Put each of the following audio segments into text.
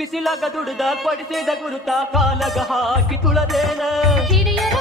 ಬಿಸಿಲಾಗ ದುಡಿದ ಕೊಡಿಸಿದ ಗುರುತ ಕಾಲಗ ಹಾಕಿ ತುಳದೇನ. ಹಿರಿಯರ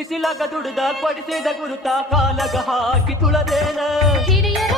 ಬಿಸಿಲಾಗ ದುಡಿದ ಕೊಡಿಸಿದ ಗುರುತ ಕಾಲಗ ಹಾಕಿ ತುಳದೇನ. ಹಿರಿಯರ